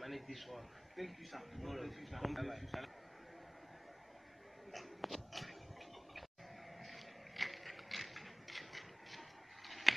Manage this one. Thank you, sir. No, Thank you, sir. come Thank bye you, sir.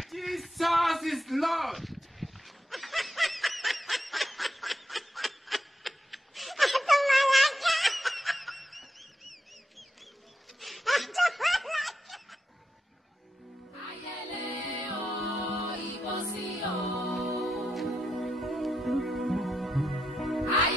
Jesus is Lord.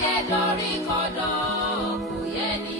Ayé dorí kodò, kò yẹ ni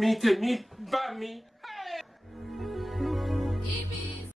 mi tèmi bá mi